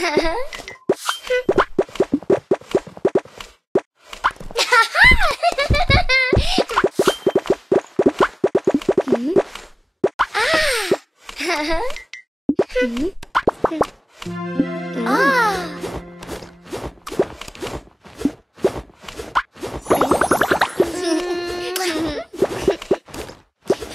아!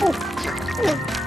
哦哦